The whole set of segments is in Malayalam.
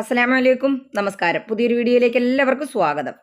അസ്സലാമു അലൈക്കും നമസ്കാരം. പുതിയൊരു വീഡിയോയിലേക്ക് എല്ലാവർക്കും സ്വാഗതം.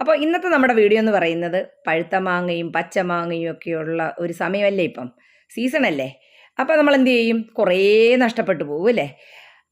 അപ്പോൾ ഇന്നത്തെ നമ്മുടെ വീഡിയോ എന്ന് പറയുന്നത് പഴുത്ത മാങ്ങയും പച്ച പച്ചമാങ്ങയും ഒക്കെയുള്ള ഒരു സമയമല്ലേ ഇപ്പം? സീസണല്ലേ അപ്പോൾ നമ്മൾ എന്ത് ചെയ്യും? കുറേ നഷ്ടപ്പെട്ടു പോകും അല്ലേ?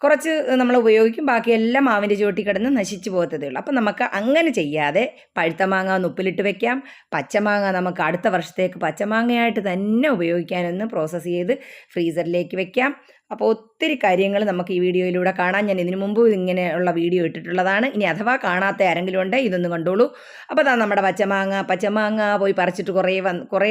കുറച്ച് നമ്മൾ ഉപയോഗിക്കും ബാക്കിയെല്ലാം മാവിന്റെ ചുവട്ടി കിടന്ന് നശിച്ചു പോകത്തതേ ഉള്ളൂ. അപ്പോൾ നമുക്ക് അങ്ങനെ ചെയ്യാതെ പഴുത്ത മാങ്ങ നുപ്പിലിട്ട് വെക്കാം. പച്ചമാങ്ങ നമുക്ക് അടുത്ത വർഷത്തേക്ക് പച്ചമാങ്ങയായിട്ട് തന്നെ ഉപയോഗിക്കാനൊന്ന് പ്രോസസ്സ് ചെയ്ത് ഫ്രീസറിലേക്ക് വെക്കാം. അപ്പോൾ ഒത്തിരി കാര്യങ്ങൾ നമുക്ക് ഈ വീഡിയോയിലൂടെ കാണാം. ഞാൻ ഇതിനു മുമ്പ് ഇങ്ങനെയുള്ള വീഡിയോ ഇട്ടിട്ടുള്ളതാണ്. ഇനി അഥവാ കാണാത്ത ആരെങ്കിലും ഉണ്ട് ഇതൊന്ന് കണ്ടോളൂ. അപ്പോൾ അതാ നമ്മുടെ പച്ചമാങ്ങ പച്ചമാങ്ങ പോയി പറിച്ചിട്ട് കുറേ വന്ന് കുറേ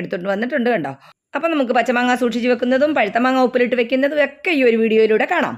എടുത്തുകൊണ്ട് വന്നിട്ടുണ്ട് കണ്ടോ? അപ്പോൾ നമുക്ക് പച്ചമാങ്ങ സൂക്ഷിച്ച് വെക്കുന്നതും പഴുത്ത മാങ്ങ ഉപ്പിലിട്ട് വെക്കുന്നതും ഒക്കെ ഈ ഒരു വീഡിയോയിലൂടെ കാണാം.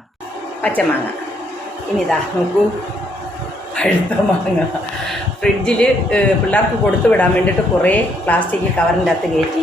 പച്ചമാങ്ങ. ഇനി ഇതാ നോക്കൂ. പഴുത്ത മാങ്ങ. ഫ്രിഡ്ജിൽ പിള്ളേർക്ക് കൊടുത്തു വിടാൻ വേണ്ടിയിട്ട് കുറേ പ്ലാസ്റ്റിക് കവറിന്റെ അകത്ത് കയറ്റി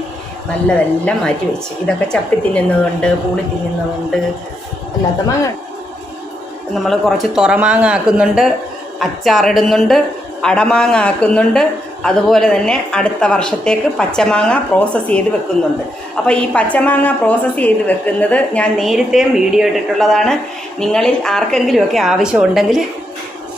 നല്ലതെല്ലാം മാറ്റി വെച്ച്. ഇതൊക്കെ ചപ്പി തിന്നുന്നതുണ്ട് പൂളി തിന്നുന്നതുണ്ട് അല്ലാത്ത മാങ്ങ. നമ്മൾ കുറച്ച് തുറമാങ്ങ ആക്കുന്നുണ്ട് അച്ചാറിടുന്നുണ്ട് അടമാങ്ങ ആക്കുന്നുണ്ട് അതുപോലെ തന്നെ അടുത്ത വർഷത്തേക്ക് പച്ചമാങ്ങ പ്രോസസ്സ് ചെയ്ത് വെക്കുന്നുണ്ട്. അപ്പോൾ ഈ പച്ചമാങ്ങ പ്രോസസ്സ് ചെയ്ത് വെക്കുന്നത് ഞാൻ നേരത്തെയും വീഡിയോ ഇട്ടിട്ടുള്ളതാണ്. നിങ്ങളിൽ ആർക്കെങ്കിലുമൊക്കെ ആവശ്യമുണ്ടെങ്കിൽ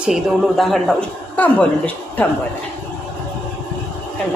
ചെയ്തോളൂ. ഉദാഹരണം ഇഷ്ടം പോലെ ഉണ്ട് ഇഷ്ടം പോലെ. കണ്ട?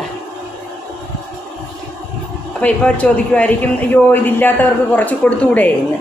അപ്പോൾ ഇപ്പോൾ ചോദിക്കുമായിരിക്കും അയ്യോ ഇതില്ലാത്തവർക്ക് കുറച്ച് കൊടുത്തുകൂടെ എന്ന്.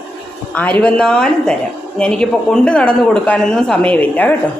ആര് വന്നാലും തരാം. എനിക്കിപ്പോൾ കൊണ്ട് നടന്നു കൊടുക്കാനൊന്നും സമയമില്ല കേട്ടോ.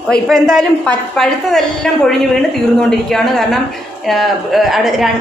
അപ്പോൾ ഇപ്പോൾ എന്തായാലും പഴുത്തതെല്ലാം പൊഴിഞ്ഞു വീണ് തീർന്നുകൊണ്ടിരിക്കുകയാണ്. കാരണം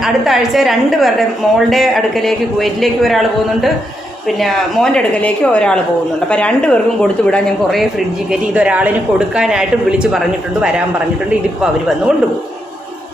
അടുത്ത ആഴ്ച രണ്ട് പേരുടെ മോളുടെ അടുക്കലേക്ക് കുവൈറ്റിലേക്ക് ഒരാൾ പോകുന്നുണ്ട്. പിന്നെ മോന്റെ അടുക്കലേക്ക് ഒരാൾ പോകുന്നുണ്ട്. അപ്പോൾ രണ്ട് പേർക്കും കൊടുത്തു വിടാൻ ഞാൻ കുറേ ഫ്രിഡ്ജിൽ കയറ്റി ഇതൊരാളിന് കൊടുക്കാനായിട്ട് വിളിച്ച് പറഞ്ഞിട്ടുണ്ട് വരാൻ പറഞ്ഞിട്ടുണ്ട്. ഇതിപ്പോൾ അവർ വന്ന് കൊണ്ടുപോകും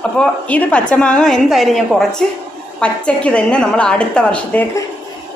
അപ്പോൾ ഇത് പച്ചമാങ്ങ എന്തായാലും ഞാൻ കുറച്ച് പച്ചയ്ക്ക് തന്നെ നമ്മൾ അടുത്ത വർഷത്തേക്ക്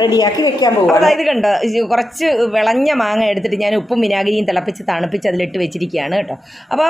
റെഡിയാക്കി വെക്കാൻ പോകും അതായത് കണ്ടോ? കുറച്ച് വിളഞ്ഞ മാങ്ങ എടുത്തിട്ട് ഞാൻ ഉപ്പും വിനാഗിരിയും തിളപ്പിച്ച് തണുപ്പിച്ച് അതിലിട്ട് വെച്ചിരിക്കുകയാണ് കേട്ടോ. അപ്പോൾ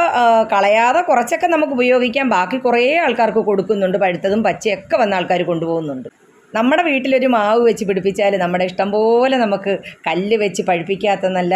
കളയാതെ കുറച്ചൊക്കെ നമുക്ക് ഉപയോഗിക്കാം. ബാക്കി കുറേ ആൾക്കാർക്ക് കൊടുക്കുന്നുണ്ട്. പഴുത്തതും പച്ചയൊക്കെ വന്ന ആൾക്കാർ കൊണ്ടുപോകുന്നുണ്ട്. നമ്മുടെ വീട്ടിലൊരു മാവ് വെച്ച് പിടിപ്പിച്ചാൽ നമ്മുടെ ഇഷ്ടം പോലെ നമുക്ക് കല്ല് വെച്ച് പഴുപ്പിക്കാത്ത നല്ല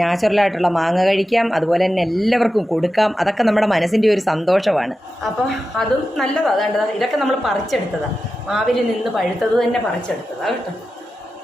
നാച്ചുറലായിട്ടുള്ള മാങ്ങ കഴിക്കാം. അതുപോലെ തന്നെ എല്ലാവർക്കും കൊടുക്കാം. അതൊക്കെ നമ്മുടെ മനസ്സിന്റെ ഒരു സന്തോഷമാണ്. അപ്പോൾ അതും നല്ലതാണ് കണ്ടതാ ഇതൊക്കെ നമ്മൾ പറിച്ചെടുത്തതാണ് മാവിൽ നിന്ന് പഴുത്തത് തന്നെ പറിച്ചെടുത്തതാണ് കേട്ടോ.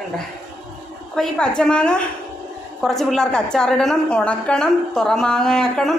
കണ്ടോ? അപ്പോൾ ഈ പച്ചമാങ്ങ കുറച്ച് പിള്ളേർക്ക് അച്ചാറിടണം ഉണക്കണം തുറമാങ്ങയാക്കണം.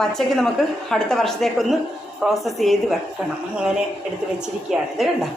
പച്ചയ്ക്ക് നമുക്ക് അടുത്ത വർഷത്തേക്കൊന്ന് പ്രോസസ്സ് ചെയ്ത് വെക്കണം. അങ്ങനെ എടുത്ത് വെച്ചിരിക്കുകയാണ്. ഇത് കണ്ടോ?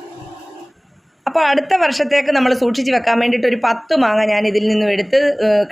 അപ്പോൾ അടുത്ത വർഷത്തേക്ക് നമ്മൾ സൂക്ഷിച്ച് വെക്കാൻ വേണ്ടിയിട്ട് ഒരു പത്ത് മാങ്ങ ഞാൻ ഇതിൽ നിന്നും എടുത്ത്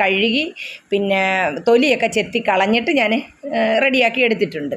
കഴുകി പിന്നെ തൊലിയൊക്കെ ചെത്തി കളഞ്ഞിട്ട് ഞാൻ റെഡിയാക്കി എടുത്തിട്ടുണ്ട്.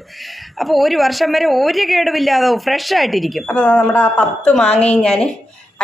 അപ്പോൾ ഒരു വർഷം വരെ ഒരു കേടുമില്ലാതെ ഫ്രഷ് ആയിട്ടിരിക്കും അപ്പോൾ നമ്മുടെ ആ പത്ത് മാങ്ങയും ഞാൻ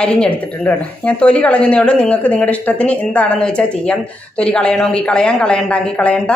അരിഞ്ഞെടുത്തിട്ടുണ്ട് കേട്ടോ. ഞാൻ തൊലി കളഞ്ഞതേ നിങ്ങൾക്ക് നിങ്ങളുടെ ഇഷ്ടത്തിന് എന്താണെന്ന് വെച്ചാൽ ചെയ്യാം. തൊലി കളയണമെങ്കിൽ കളയാം കളയണ്ടെങ്കിൽ കളയണ്ട.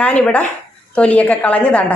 ഞാനിവിടെ തൊലിയൊക്കെ കളഞ്ഞതാണ്ട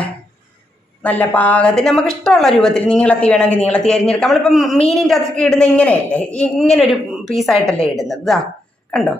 നല്ല പാകത്തിൽ നമുക്ക് ഇഷ്ടമുള്ള രൂപത്തിൽ നീളത്തി വേണമെങ്കിൽ നീളത്തി അരിഞ്ഞെടുക്കാം. നമ്മളിപ്പം മീനിന്റെ അകത്തൊക്കെ ഇടുന്ന ഇങ്ങനെയല്ലേ? ഇങ്ങനെ ഇങ്ങനൊരു പീസായിട്ടല്ലേ ഇടുന്നത്. ഇതാ കണ്ടോ?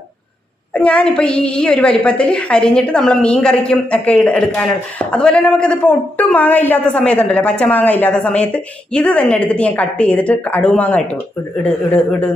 ഞാനിപ്പോൾ ഈ ഈ ഒരു വലിപ്പത്തിൽ അരിഞ്ഞിട്ട് നമ്മൾ മീൻ കറിക്കും ഒക്കെ എടുക്കാനുള്ള അതുപോലെ തന്നെ നമുക്കിതിപ്പോൾ ഒട്ടും മാങ്ങ ഇല്ലാത്ത സമയത്തുണ്ടല്ലോ. പച്ചമാങ്ങ ഇല്ലാത്ത സമയത്ത് ഇത് തന്നെ എടുത്തിട്ട് ഞാൻ കട്ട് ചെയ്തിട്ട് കടുമാങ്ങ ഇട്ട് ഇട് ഇട് ഇട് ഇട്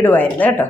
ഇടുമായിരുന്നു കേട്ടോ.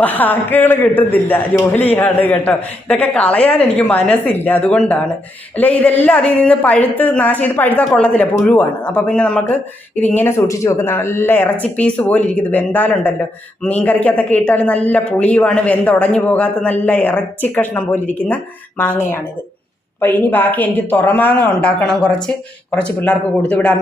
വാക്കുകൾ കിട്ടുന്നില്ല. ജോലിയാണ് കേട്ടോ. ഇതൊക്കെ കളയാൻ എനിക്ക് മനസ്സില്ല. അതുകൊണ്ടാണ്. അല്ലെ ഇതെല്ലാം അതിൽ നിന്ന് പഴുത്ത് നാശം ഇത് പഴുത്താൽ കൊള്ളത്തില്ല. പുഴുവാണ്. അപ്പോൾ പിന്നെ നമുക്ക് ഇതിങ്ങനെ സൂക്ഷിച്ച് വെക്കുന്ന നല്ല ഇറച്ചി പീസ് പോലെ ഇരിക്കുന്നത് വെന്താലുണ്ടല്ലോ. മീൻകറിക്കകത്തൊക്കെ ഇട്ടാൽ നല്ല പുളിയുമാണ്. വെന്തുടഞ്ഞു പോകാത്ത നല്ല ഇറച്ചി കഷ്ണം പോലെ ഇരിക്കുന്ന മാങ്ങയാണിത്. അപ്പോൾ ഇനി ബാക്കി എനിക്ക് തുറമാങ്ങ ഉണ്ടാക്കണം കുറച്ച്. കുറച്ച് പിള്ളേർക്ക് കൊടുത്തു വിടാൻ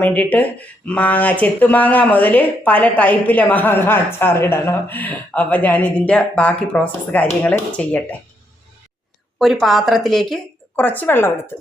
വേണ്ടിയിട്ട് മാങ്ങ ചെത്തുമാങ്ങ മുതൽ പല ടൈപ്പിലെ മാങ്ങ അച്ചാർ ഇടണം. അപ്പോൾ ഞാൻ ഇതിന്റെ ബാക്കി പ്രോസസ്സ് കാര്യങ്ങൾ ചെയ്യട്ടെ. ഒരു പാത്രത്തിലേക്ക് കുറച്ച് വെള്ളം എടുത്ത്.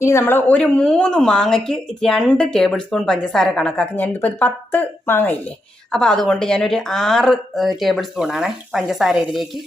ഇനി നമ്മൾ ഒരു മൂന്ന് മാങ്ങയ്ക്ക് രണ്ട് ടേബിൾ സ്പൂൺ പഞ്ചസാര കണക്കാക്കി. ഞാനിതിപ്പോൾ പത്ത് മാങ്ങ ഇല്ലേ അപ്പോൾ അതുകൊണ്ട് ഞാനൊരു ആറ് ടേബിൾ സ്പൂണാണ് പഞ്ചസാര ഇതിലേക്ക്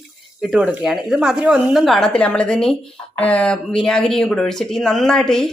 ഇട്ട് കൊടുക്കുകയാണ്. ഇത് മധുരം ഒന്നും കാണത്തില്ല. നമ്മളിതിന് വിനാഗിരിയും കൂടെ ഒഴിച്ചിട്ട് ഈ നന്നായിട്ട് ഈ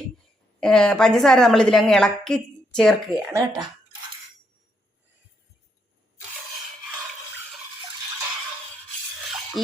പഞ്ചസാര നമ്മളിതിലങ്ങ് ഇളക്കി ചേർക്കുകയാണ് കേട്ടോ.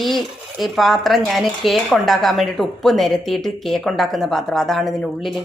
ഈ പാത്രം ഞാൻ കേക്ക് ഉണ്ടാക്കാൻ വേണ്ടിയിട്ട് ഉപ്പ് നിരത്തിയിട്ട് കേക്ക് ഉണ്ടാക്കുന്ന പാത്രം. അതാണ് ഇതിന്റെ ഉള്ളിൽ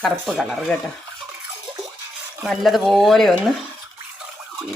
കറുപ്പ് കളർ കേട്ടോ. നല്ലതുപോലെ ഒന്ന്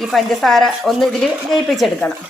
ഈ പഞ്ചസാര ഒന്ന് ഇതിൽ ലയിപ്പിച്ചെടുക്കണം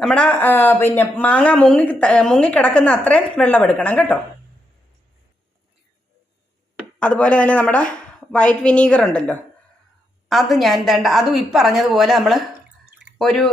നമ്മുടെ പിന്നെ മാങ്ങ മുങ്ങി മുങ്ങിക്കിടക്കുന്ന അത്രയും വെള്ളം എടുക്കണം കേട്ടോ. അതുപോലെ തന്നെ നമ്മുടെ വൈറ്റ് വിനീഗർ ഉണ്ടല്ലോ. അത് ഞാൻ തേണ്ട അതും ഈ പറഞ്ഞതുപോലെ നമ്മൾ ഒരു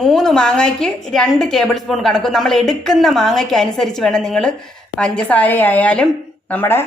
മൂന്ന് മാങ്ങയ്ക്ക് രണ്ട് ടേബിൾ സ്പൂൺ കണക്ക്. നമ്മൾ എടുക്കുന്ന മാങ്ങയ്ക്ക് അനുസരിച്ച് വേണം നിങ്ങൾ പഞ്ചസാരയായാലും നമ്മുടെ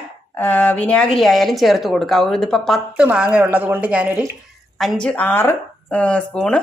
വിനാഗിരി ആയാലും ചേർത്ത് കൊടുക്കുക. ഇതിപ്പോൾ പത്ത് മാങ്ങ ഉള്ളത് കൊണ്ട് ഞാനൊരു അഞ്ച് ആറ് സ്പൂണ്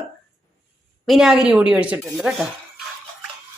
വിനാഗിരി കൂടി ഒഴിച്ചിട്ടുണ്ട് കേട്ടോ.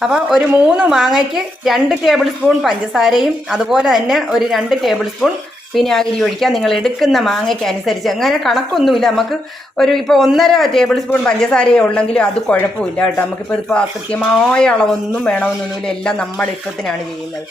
അപ്പോൾ ഒരു മൂന്ന് മാങ്ങയ്ക്ക് രണ്ട് ടേബിൾ സ്പൂൺ പഞ്ചസാരയും അതുപോലെ തന്നെ ഒരു രണ്ട് ടേബിൾ സ്പൂൺ വിനാഗിരി ഒഴിക്കുക നിങ്ങൾ എടുക്കുന്ന മാങ്ങയ്ക്ക് അനുസരിച്ച്. അങ്ങനെ കണക്കൊന്നുമില്ല. നമുക്ക് ഒരു ഇപ്പോൾ ഒന്നര ടേബിൾ സ്പൂൺ പഞ്ചസാരയേ ഉള്ളെങ്കിലും അത് കുഴപ്പമില്ല കേട്ടോ. നമുക്കിപ്പോൾ ഇപ്പോൾ കൃത്യമായ അളവൊന്നും വേണമെന്നൊന്നുമില്ല. എല്ലാം നമ്മുടെ ഇഷ്ടത്തിനാണ് ചെയ്യുന്നത്.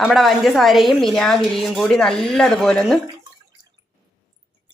നമ്മുടെ പഞ്ചസാരയും വിനാഗിരിയും കൂടി നല്ലതുപോലെ ഒന്ന്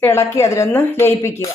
ഇളക്കി അതിലൊന്ന് ലയിപ്പിക്കുക.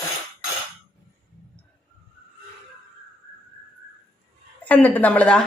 എന്നിട്ട് നമ്മളിതാ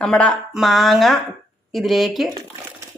നമ്മുടെ മാങ്ങ ഇതിലേക്ക്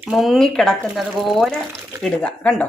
മുങ്ങിക്കിടക്കുന്നത് പോലെ ഇടുക കണ്ടോ?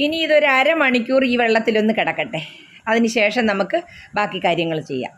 ഇനി ഇതൊരു അരമണിക്കൂർ ഈ വെള്ളത്തിലൊന്ന് കിടക്കട്ടെ. അതിനുശേഷം നമുക്ക് ബാക്കി കാര്യങ്ങൾ ചെയ്യാം.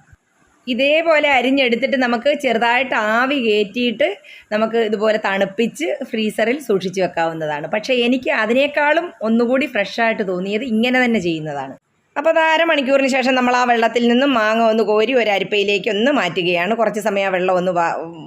ഇതേപോലെ അരിഞ്ഞെടുത്തിട്ട് നമുക്ക് ചെറുതായിട്ട് ആവി കയറ്റിയിട്ട് നമുക്ക് ഇതുപോലെ തണുപ്പിച്ച് ഫ്രീസറിൽ സൂക്ഷിച്ച് വെക്കാവുന്നതാണ്. പക്ഷേ എനിക്ക് അതിനേക്കാളും ഒന്നുകൂടി ഫ്രഷായിട്ട് തോന്നിയത് ഇങ്ങനെ തന്നെ ചെയ്യുന്നതാണ്. അപ്പോൾ അത് അരമണിക്കൂറിന് ശേഷം നമ്മൾ ആ വെള്ളത്തിൽ നിന്നും മാങ്ങ ഒന്ന് കോരി ഒരു അരിപ്പയിലേക്ക് ഒന്ന് മാറ്റുകയാണ്. കുറച്ച് സമയം ആ വെള്ളം ഒന്ന്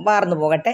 വാർന്നു പോകട്ടെ.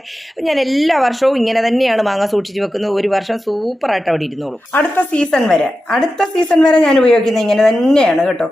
ഞാൻ എല്ലാ വർഷവും ഇങ്ങനെ തന്നെയാണ് മാങ്ങ സൂക്ഷിച്ച് വെക്കുന്നത്. ഒരു വർഷം സൂപ്പറായിട്ട് അവിടെ ഇരുന്നോളൂ. അടുത്ത സീസൺ വരെ. അടുത്ത സീസൺ വരെ ഞാൻ ഉപയോഗിക്കുന്നത് ഇങ്ങനെ തന്നെയാണ് കേട്ടോ.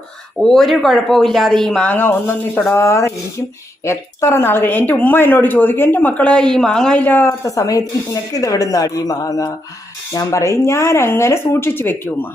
ഒരു കുഴപ്പവും ഇല്ലാതെ ഈ മാങ്ങ ഒന്നൊന്നി തൊടാതെ ഇരിക്കും. എത്ര നാൾ കഴിഞ്ഞ് എന്റെ ഉമ്മ എന്നോട് ചോദിക്കും എന്റെ മക്കളെ ഈ മാങ്ങ ഇല്ലാത്ത സമയത്ത് നിനക്ക് ഇത് എവിടുന്നാണ് ഈ മാങ്ങ? ഞാൻ പറയും ഞാൻ അങ്ങനെ സൂക്ഷിച്ച് വെക്കും ഉമ്മ.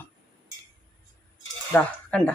ഇതാ കണ്ട?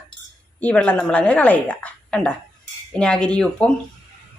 ഈ വെള്ളം നമ്മളങ്ങ് കളയുക. കണ്ട? വിനാഗിരി ഉപ്പും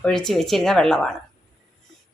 ഒഴിച്ച് വെച്ചിരുന്ന വെള്ളമാണ്.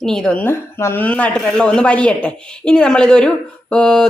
ഇനി ഇതൊന്ന് നന്നായിട്ട് വെള്ളം ഒന്ന് വരിയട്ടെ. ഇനി നമ്മളിതൊരു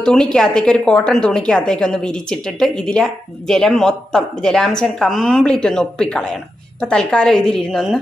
തുണിക്കകത്തേക്ക് ഒരു കോട്ടൺ തുണിക്കകത്തേക്ക് ഒന്ന് വിരിച്ചിട്ടിട്ട് ഇതിലെ ജലം മൊത്തം ജലാംശം കംപ്ലീറ്റ് ഒന്ന് ഒപ്പിക്കളയണം. ഇപ്പം തൽക്കാലം ഇതിലിരുന്നൊന്ന്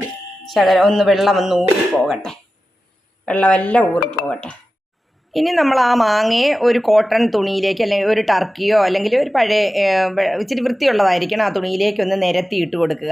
ശകലം ഒന്ന് വെള്ളം ഒന്ന് ഊറിപ്പോകട്ടെ. വെള്ളമെല്ലാം ഊറിപ്പോകട്ടെ. ഇനി നമ്മൾ ആ മാങ്ങയെ ഒരു കോട്ടൺ തുണിയിലേക്ക് അല്ലെങ്കിൽ ഒരു ടർക്കിയോ അല്ലെങ്കിൽ ഒരു പഴയ ഇച്ചിരി വൃത്തിയുള്ളതായിരിക്കണം ആ തുണിയിലേക്ക് ഒന്ന് നിരത്തി ഇട്ട് കൊടുക്കുക.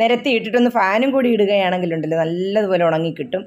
നിരത്തി ഇട്ടിട്ടൊന്ന് ഫാനും കൂടി ഇടുകയാണെങ്കിലുണ്ടല്ലോ നല്ലതുപോലെ ഉണങ്ങി കിട്ടും.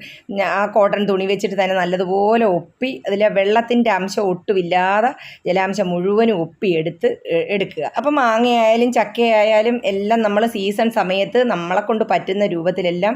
ആ കോട്ടൺ തുണി വെച്ചിട്ട് തന്നെ നല്ലതുപോലെ ഒപ്പി അതിലെ വെള്ളത്തിന്റെ അംശം ഒട്ടുമില്ലാതെ ജലാംശം മുഴുവനും ഒപ്പി എടുത്ത് എടുക്കുക. അപ്പം മാങ്ങയായാലും ചക്കയായാലും എല്ലാം നമ്മൾ സീസൺ സമയത്ത് നമ്മളെ കൊണ്ട് പറ്റുന്ന രൂപത്തിലെല്ലാം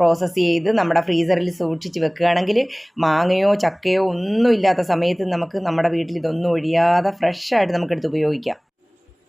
പ്രോസസ്സ് ചെയ്ത് നമ്മുടെ ഫ്രീസറിൽ സൂക്ഷിച്ച് വെക്കുകയാണെങ്കിൽ മാങ്ങയോ ചക്കയോ ഒന്നും ഇല്ലാത്ത സമയത്ത് നമുക്ക് നമ്മുടെ വീട്ടിൽ ഇതൊന്നും ഒഴിയാതെ ഫ്രഷായിട്ട് നമുക്കെടുത്ത് ഉപയോഗിക്കാം.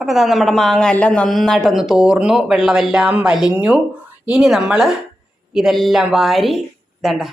അപ്പോൾ അതാ നമ്മുടെ മാങ്ങ എല്ലാം നന്നായിട്ടൊന്ന് തോർന്നു വെള്ളമെല്ലാം വലിഞ്ഞു. ഇനി നമ്മൾ ഇതെല്ലാം വാരി ഇതണ്ട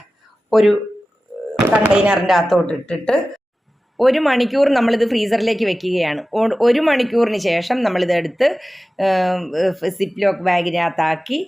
ഒരു കണ്ടെയ്നറിന്റെ അകത്തോട്ട് ഇട്ടിട്ട് ഒരു മണിക്കൂർ നമ്മളിത് ഫ്രീസറിലേക്ക് വെക്കുകയാണ്. ഒരു മണിക്കൂറിന് ശേഷം നമ്മളിത് എടുത്ത് സിപ്ലോക്ക് ബാഗിനകത്താക്കി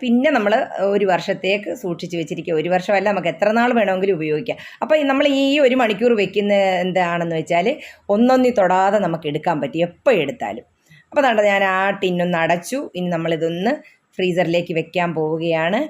പിന്നെ നമ്മൾ ഒരു വർഷത്തേക്ക് സൂക്ഷിച്ച് വെച്ചിരിക്കുക. ഒരു വർഷമല്ല നമുക്ക് എത്ര നാൾ വേണമെങ്കിലും ഉപയോഗിക്കാം. അപ്പോൾ നമ്മൾ ഈ ഒരു മണിക്കൂർ വെക്കുന്ന എന്താണെന്ന് വെച്ചാൽ ഒന്നൊന്നി തൊടാതെ നമുക്ക് എടുക്കാൻ പറ്റും എപ്പോൾ എടുത്താലും. അപ്പോൾ കണ്ടോ ഞാൻ ആ ടിന്നൊന്ന് അടച്ചു. ഇനി നമ്മളിതൊന്ന് ഫ്രീസറിലേക്ക് വെക്കാൻ പോവുകയാണ്.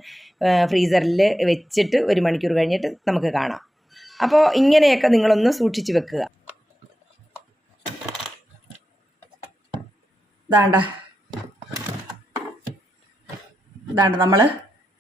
ഫ്രീസറിൽ വെച്ചിട്ട് ഒരു മണിക്കൂർ കഴിഞ്ഞിട്ട് നമുക്ക് കാണാം. അപ്പോൾ ഇങ്ങനെയൊക്കെ നിങ്ങളൊന്ന് സൂക്ഷിച്ച് വെക്കുക. ദാണ്ട ദാണ്ട നമ്മൾ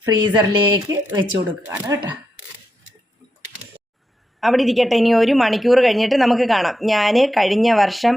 ഫ്രീസറിലേക്ക് വെച്ച് കൊടുക്കുകയാണ് കേട്ടോ. അവിടെ ഇരിക്കട്ടെ ഇനി ഒരു മണിക്കൂർ കഴിഞ്ഞിട്ട് നമുക്ക് കാണാം. ഞാൻ കഴിഞ്ഞ വർഷം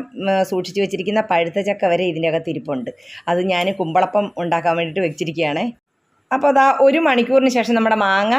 സൂക്ഷിച്ചു വെച്ചിരിക്കുന്ന പഴുത്ത ചക്ക വരെ ഇതിനകത്ത് ഇരിപ്പുണ്ട്. അത് ഞാൻ കുമ്പളപ്പം ഉണ്ടാക്കാൻ വേണ്ടിയിട്ട് വെച്ചിരിക്കുകയാണ്. അപ്പോൾ അതാ ഒരു മണിക്കൂറിന് ശേഷം നമ്മുടെ മാങ്ങ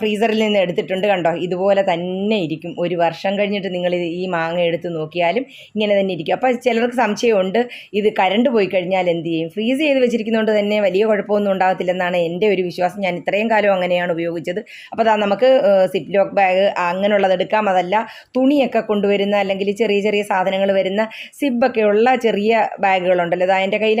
ഫ്രീസറിൽ നിന്ന് എടുത്തിട്ടുണ്ട് കണ്ടോ? ഇതുപോലെ തന്നെ ഇരിക്കും. ഒരു വർഷം കഴിഞ്ഞിട്ട് നിങ്ങൾ ഈ മാങ്ങ എടുത്ത് നോക്കിയാലും ഇങ്ങനെ തന്നെ ഇരിക്കും. അപ്പോൾ ചിലർക്ക് സംശയമുണ്ട് ഇത് കരണ്ട് പോയി കഴിഞ്ഞാൽ എന്ത് ചെയ്യും? ഫ്രീസ് ചെയ്ത് വെച്ചിരിക്കുന്നതുകൊണ്ട് തന്നെ വലിയ കുഴപ്പമൊന്നും ഉണ്ടാകത്തില്ലെന്നാണ് എന്റെ ഒരു വിശ്വാസം. ഞാൻ ഇത്രയും കാലം അങ്ങനെയാണ് ഉപയോഗിച്ചത്. അപ്പോൾ അതാ നമുക്ക് സിപ്പ് ലോക്ക് ബാഗ് അങ്ങനെയുള്ളത് എടുക്കാം. അതല്ല തുണിയൊക്കെ കൊണ്ടുവരുന്ന അല്ലെങ്കിൽ ചെറിയ ചെറിയ സാധനങ്ങൾ വരുന്ന സിബൊക്കെ ഉള്ള ചെറിയ ബാഗുകളുണ്ടല്ലോ. അതാ എന്റെ കയ്യിൽ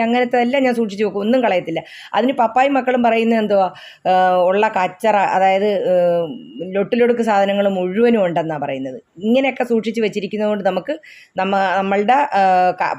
അങ്ങനത്തെ എല്ലാം ഞാൻ സൂക്ഷിച്ച് വെക്കും. ഒന്നും കളയത്തില്ല. അതിന് പപ്പായും മക്കളും പറയുന്നത് എന്തുവാ? ഉള്ള കച്ചറ അതായത് ഏഹ് ലൊട്ടിലൊടുക്ക് സാധനങ്ങൾ മുഴുവനും ഉണ്ടെന്നാണ് പറയുന്നത്. ഇങ്ങനെയൊക്കെ സൂക്ഷിച്ച് വെച്ചിരിക്കുന്നതുകൊണ്ട് നമുക്ക് നമ്മ നമ്മളുടെ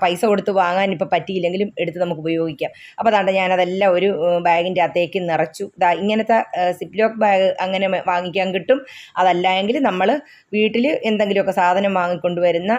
പൈസ കൊടുത്ത് വാങ്ങാൻ ഇപ്പോൾ പറ്റിയില്ലെങ്കിലും എടുത്ത് നമുക്ക് ഉപയോഗിക്കാം. അപ്പോൾ അതാണ്ട് ഞാനതെല്ലാം ഒരു ബാഗിന്റെ അകത്തേക്ക് നിറച്ചു. ഇതാ ഇങ്ങനത്തെ സിപ്പ് ലോക്ക് ബാഗ് അങ്ങനെ വാങ്ങിക്കാൻ കിട്ടും. അതല്ല എങ്കിൽ നമ്മൾ വീട്ടിൽ എന്തെങ്കിലുമൊക്കെ സാധനം വാങ്ങിക്കൊണ്ട് വരുന്ന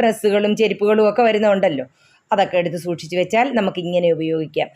ഡ്രസ്സുകളും ചെരുപ്പുകളും ഒക്കെ വരുന്നുണ്ടല്ലോ. അതൊക്കെ എടുത്ത് സൂക്ഷിച്ച് വെച്ചാൽ നമുക്ക് ഇങ്ങനെ ഉപയോഗിക്കാം.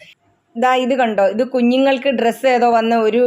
ഇതാ ഇത് കണ്ടോ? ഇത് കുഞ്ഞുങ്ങൾക്ക് ഡ്രസ്സ് ഏതോ വന്ന ഒരു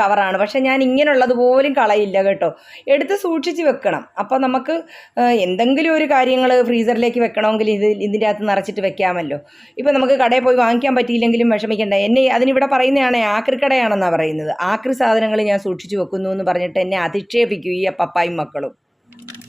കവറാണ് പക്ഷെ ഞാൻ ഇങ്ങനെയുള്ളത് പോലും കളയില്ല കേട്ടോ. എടുത്ത് സൂക്ഷിച്ച് വെക്കണം. അപ്പോൾ നമുക്ക് എന്തെങ്കിലും ഒരു കാര്യങ്ങൾ ഫ്രീസറിലേക്ക് വെക്കണമെങ്കിൽ ഇത് ഇതിന്റെ അകത്ത് നിറച്ചിട്ട് വെക്കാമല്ലോ. ഇപ്പം നമുക്ക് കടയിൽ പോയി വാങ്ങിക്കാൻ പറ്റിയില്ലെങ്കിലും വിഷമിക്കണ്ട. എന്നെ അതിനിവിടെ പറയുന്നതാണ് ആക്രി കടയാണെന്നാണ് പറയുന്നത്. ആക്രി സാധനങ്ങൾ ഞാൻ സൂക്ഷിച്ച് വെക്കുന്നു എന്ന് പറഞ്ഞിട്ട് എന്നെ അധിക്ഷേപിക്കും ഈ പപ്പായും മക്കളും.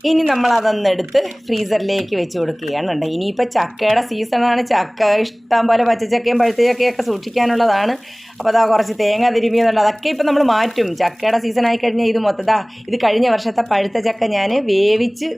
ഇനി നമ്മൾ അതൊന്ന് എടുത്ത് ഫ്രീസറിലേക്ക് വെച്ച് കൊടുക്കുകയാണ് ഉണ്ട് ഇനിയിപ്പോൾ ചക്കയുടെ സീസണാണ്. ചക്ക ഇഷ്ടം പോലെ പച്ചച്ചക്കയും പഴുത്ത ചക്കയൊക്കെ സൂക്ഷിക്കാനുള്ളതാണ്. അപ്പോൾ അതാ കുറച്ച് തേങ്ങ തിരുമിയതുണ്ട് അതൊക്കെ ഇപ്പം നമ്മൾ മാറ്റും. ചക്കയുടെ സീസൺ ആയി കഴിഞ്ഞാൽ ഇത് മൊത്തതാ ഇത് കഴിഞ്ഞ വർഷത്തെ പഴുത്ത ചക്ക ഞാൻ വേവിച്ച്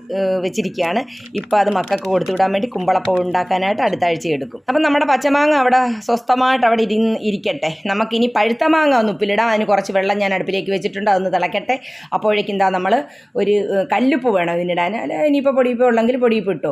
വെച്ചിരിക്കുകയാണ്. ഇപ്പോൾ അത് മക്കൾക്ക് കൊടുത്തു വിടാൻ വേണ്ടി കുമ്പളപ്പം ഉണ്ടാക്കാനായിട്ട് അടുത്ത ആഴ്ച എടുക്കും. അപ്പം നമ്മുടെ പച്ചമാങ്ങ അവിടെ സ്വസ്ഥമായിട്ട് അവിടെ ഇരുന്ന് ഇരിക്കട്ടെ. നമുക്കിനി പഴുത്ത മാങ്ങ ഒന്ന് ഉപ്പിലിടാം. അതിന് കുറച്ച് വെള്ളം ഞാൻ അടുപ്പിലേക്ക് വെച്ചിട്ടുണ്ട്. അതൊന്ന് തിളക്കട്ടെ. അപ്പോഴേക്കും എന്താ നമ്മൾ ഒരു കല്ലുപ്പ് വേണം. ഇതിനിടാൻ അല്ല ഇനിയിപ്പോൾ പൊടിയിപ്പ് ഉള്ളെങ്കിൽ പൊടിയിപ്പ് ഇട്ടോ.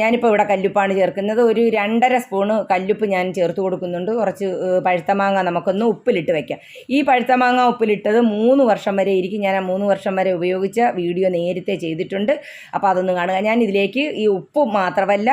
ഞാനിപ്പോൾ ഇവിടെ കല്ലുപ്പാണ് ചേർക്കുന്നത്. ഒരു രണ്ടര സ്പൂണ് കല്ലുപ്പ് ഞാൻ ചേർത്ത് കൊടുക്കുന്നുണ്ട്. കുറച്ച് പഴുത്ത മാങ്ങ നമുക്കൊന്ന് ഉപ്പിലിട്ട് വയ്ക്കാം ഈ പഴുത്ത മാങ്ങ ഉപ്പിലിട്ടത് മൂന്ന് വർഷം വരെ ഇരിക്കും. ഞാൻ ആ മൂന്ന് വർഷം വരെ ഉപയോഗിച്ച വീഡിയോ നേരത്തെ ചെയ്തിട്ടുണ്ട്. അപ്പോൾ അതൊന്ന് കാണുക. ഞാൻ ഇതിലേക്ക് ഈ ഉപ്പ് മാത്രമല്ല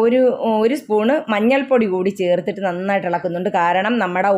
ഒരു ഒരു സ്പൂണ് മഞ്ഞൾപ്പൊടി കൂടി ചേർത്തിട്ട് നന്നായിട്ട് ഇളക്കുന്നുണ്ട്. കാരണം നമ്മുടെ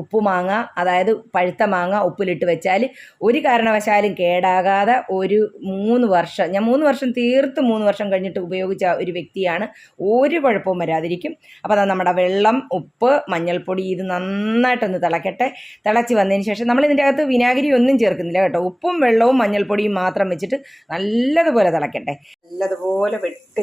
ഉപ്പ് മാങ്ങ അതായത് പഴുത്ത മാങ്ങ ഉപ്പിലിട്ട് വെച്ചാൽ ഒരു കാരണവശാലും കേടാകാതെ ഒരു മൂന്ന് വർഷം ഞാൻ മൂന്ന് വർഷം തീർത്ത് മൂന്ന് വർഷം കഴിഞ്ഞിട്ട് ഉപയോഗിച്ച ഒരു വ്യക്തിയാണ്. ഒരു കുഴപ്പവും വരാതിരിക്കും. അപ്പോൾ അതാ നമ്മുടെ വെള്ളം ഉപ്പ് മഞ്ഞൾപ്പൊടി ഇത് നന്നായിട്ടൊന്ന് തിളക്കട്ടെ. തിളച്ച് വന്നതിന് ശേഷം നമ്മൾ ഇതിന്റെ അകത്ത് വിനാഗിരി ഒന്നും ചേർക്കുന്നില്ല കേട്ടോ. ഉപ്പും വെള്ളവും മഞ്ഞൾപ്പൊടിയും മാത്രം വെച്ചിട്ട് നല്ലതുപോലെ തിളക്കട്ടെ. നല്ലതുപോലെ വെട്ടി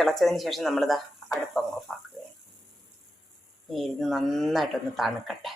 തിളച്ചതിന് ശേഷം നമ്മളിതാ അടുപ്പം ഓഫാക്കുകയാണ് ഇരുന്ന് നന്നായിട്ടൊന്ന് തണുക്കട്ടെ.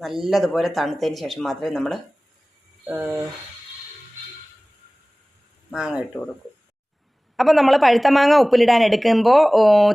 നല്ലതുപോലെ തണുത്തതിന് ശേഷം മാത്രമേ നമ്മൾ മാങ്ങ ഇട്ട് കൊടുക്കും. അപ്പോൾ നമ്മൾ പഴുത്ത മാങ്ങ ഉപ്പിലിടാൻ എടുക്കുമ്പോൾ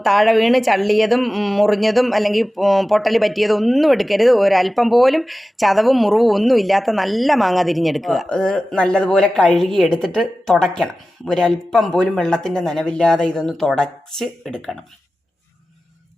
താഴെ വീണ് ചള്ളിയതും മുറിഞ്ഞതും അല്ലെങ്കിൽ പൊട്ടലി പറ്റിയതും ഒന്നും എടുക്കരുത്. ഒരല്പം പോലും ചതവും മുറിവും ഒന്നും ഇല്ലാത്ത നല്ല മാങ്ങ തിരിഞ്ഞെടുക്കുക. അത് നല്ലതുപോലെ കഴുകി എടുത്തിട്ട് തുടയ്ക്കണം. ഒരല്പം പോലും വെള്ളത്തിന്റെ നനവില്ലാതെ ഇതൊന്ന് തുടച്ച് എടുക്കണം.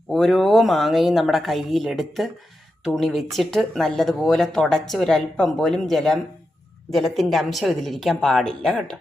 ഓരോ മാങ്ങയും നമ്മുടെ കയ്യിലെടുത്ത് തുണി വെച്ചിട്ട് നല്ലതുപോലെ തുടച്ച് ഒരല്പം പോലും ജലം ജലത്തിന്റെ അംശം ഇതിലിരിക്കാൻ പാടില്ല കേട്ടോ.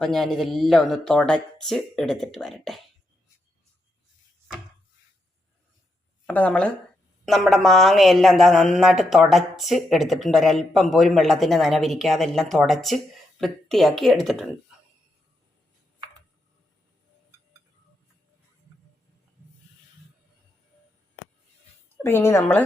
അപ്പം ഞാനിതെല്ലാം ഒന്ന് തുടച്ച് എടുത്തിട്ട് വരട്ടെ. അപ്പം നമ്മൾ നമ്മുടെ മാങ്ങയെല്ലാം എന്താ നന്നായിട്ട് തുടച്ച് എടുത്തിട്ടുണ്ട്. ഒരല്പം പോലും വെള്ളത്തിന്റെ നനവിരിക്കാതെ എല്ലാം തുടച്ച് വൃത്തിയാക്കി എടുത്തിട്ടുണ്ട്. അപ്പം ഇനി നമ്മൾ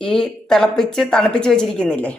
ഈ തിളപ്പിച്ച് തണുപ്പിച്ച് വെച്ചിരിക്കുന്നില്ലേ?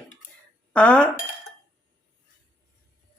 ആ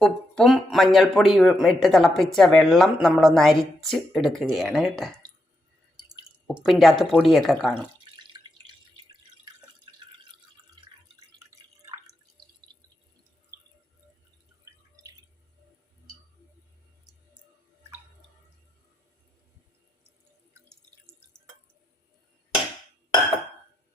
ഉപ്പും മഞ്ഞൾപ്പൊടിയും ഇട്ട് തിളപ്പിച്ച വെള്ളം നമ്മളൊന്ന് അരിച്ച് എടുക്കുകയാണ് കേട്ടോ. ഉപ്പിന്റെ അകത്ത് പൊടിയൊക്കെ കാണും.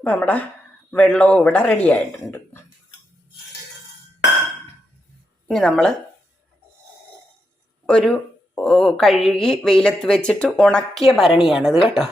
നമ്മുടെ വെള്ളവും ഇവിടെ റെഡി ആയിട്ടുണ്ട്. ഇനി നമ്മൾ ഒരു കഴുകി വെയിലത്ത് വെച്ചിട്ട് ഉണക്കിയ ഭരണിയാണിത് കേട്ടോ.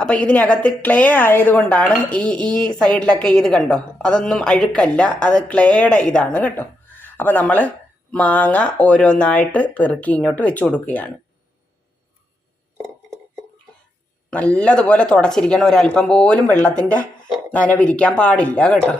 അപ്പം ഇതിനകത്ത് ക്ലേ ആയതുകൊണ്ടാണ് ഈ ഈ സൈഡിലൊക്കെ ഇത് കണ്ടോ? അതൊന്നും അഴുക്കല്ല അത് ക്ലേയുടെ ഇതാണ് കേട്ടോ. അപ്പം നമ്മൾ മാങ്ങ ഓരോന്നായിട്ട് പെറുക്കി ഇങ്ങോട്ട് വെച്ച് കൊടുക്കുകയാണ്. നല്ലതുപോലെ തുടച്ചിരിക്കണം. ഒരല്പം പോലും വെള്ളത്തിന്റെ നനവിരിക്കാൻ പാടില്ല കേട്ടോ.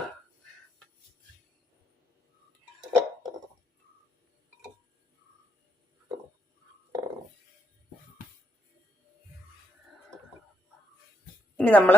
ഇനി നമ്മൾ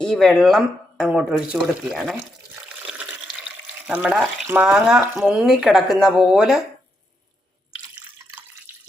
ഈ വെള്ളം അങ്ങോട്ട് ഒഴിച്ചു കൊടുക്കുകയാണ്. നമ്മുടെ മാങ്ങ മുങ്ങിക്കിടക്കുന്ന പോലെ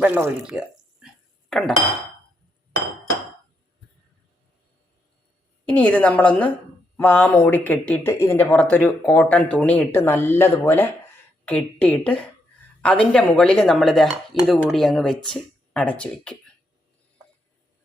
വെള്ളം ഒഴിക്കുക. കണ്ടോ? ഇനി ഇത് നമ്മളൊന്ന് വാ മൂടി കെട്ടിയിട്ട് ഇതിന്റെ പുറത്തൊരു കോട്ടൺ തുണിയിട്ട് നല്ലതുപോലെ കെട്ടിയിട്ട് അതിന്റെ മുകളിൽ നമ്മളിത് ഇതുകൂടി അങ്ങ് വെച്ച് അടച്ചു വയ്ക്കും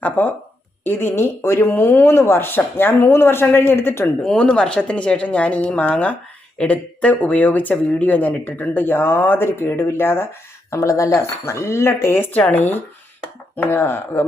അപ്പോൾ ഇതിനി ഒരു മൂന്ന് വർഷം ഞാൻ മൂന്ന് വർഷം കഴിഞ്ഞ് എടുത്തിട്ടുണ്ട്. മൂന്ന് വർഷത്തിന് ശേഷം ഞാൻ ഈ മാങ്ങ എടുത്ത് ഉപയോഗിച്ച വീഡിയോ ഞാൻ ഇട്ടിട്ടുണ്ട്. യാതൊരു കേടുമില്ലാതെ നമ്മൾ നല്ല നല്ല ടേസ്റ്റാണ് ഈ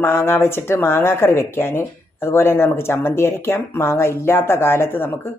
മാങ്ങ വെച്ചിട്ട് മാങ്ങാക്കറി വെക്കാൻ. അതുപോലെ തന്നെ നമുക്ക് ചമ്മന്തി അരയ്ക്കാം. മാങ്ങ ഇല്ലാത്ത കാലത്ത് നമുക്ക്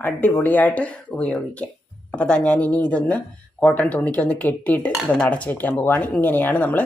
അടിപൊളിയായിട്ട് ഉപയോഗിക്കാം. അപ്പോൾ താ ഞാൻ ഇനി ഇതൊന്ന് കോട്ടൺ തുണിക്കൊന്ന് കെട്ടിയിട്ട് ഇതൊന്ന് അടച്ച് വെക്കാൻ പോവുകയാണ് ഇങ്ങനെയാണ് നമ്മൾ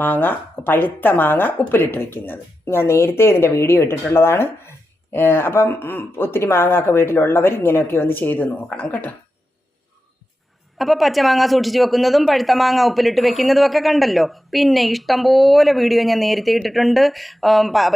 മാങ്ങ പഴുത്ത മാങ്ങ ഉപ്പിലിട്ട് വെക്കുന്നത്. ഞാൻ നേരത്തെ ഇതിന്റെ വീഡിയോ ഇട്ടിട്ടുള്ളതാണ്. അപ്പം ഒത്തിരി മാങ്ങ ഒക്കെ വീട്ടിലുള്ളവർ ഇങ്ങനെയൊക്കെ ഒന്ന് ചെയ്ത് നോക്കണം കേട്ടോ. അപ്പോൾ പച്ചമാങ്ങ സൂക്ഷിച്ച് വെക്കുന്നതും പഴുത്ത മാങ്ങ ഉപ്പിലിട്ട് വെക്കുന്നതും ഒക്കെ കണ്ടല്ലോ. പിന്നെ ഇഷ്ടംപോലെ വീഡിയോ ഞാൻ നേരത്തെ ഇട്ടിട്ടുണ്ട്.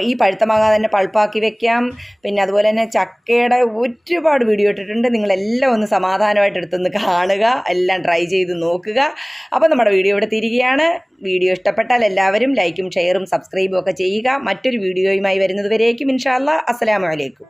ഈ പഴുത്ത മാങ്ങ തന്നെ പൾപ്പാക്കി വെക്കാം. പിന്നെ അതുപോലെ തന്നെ ചക്കയുടെ ഒരുപാട് വീഡിയോ ഇട്ടിട്ടുണ്ട്. നിങ്ങളെല്ലാം ഒന്ന് സമാധാനമായിട്ട് എടുത്തൊന്ന് കാണുക. എല്ലാം ട്രൈ ചെയ്ത് നോക്കുക. അപ്പോൾ നമ്മുടെ വീഡിയോ ഇവിടെ തിരികെയാണ്. വീഡിയോ ഇഷ്ടപ്പെട്ടാൽ എല്ലാവരും ലൈക്കും ഷെയറും സബ്സ്ക്രൈബും ഒക്കെ ചെയ്യുക. മറ്റൊരു വീഡിയോയുമായി വരുന്നത് വരേക്കും ഇൻഷാല്ല അലൈക്കും.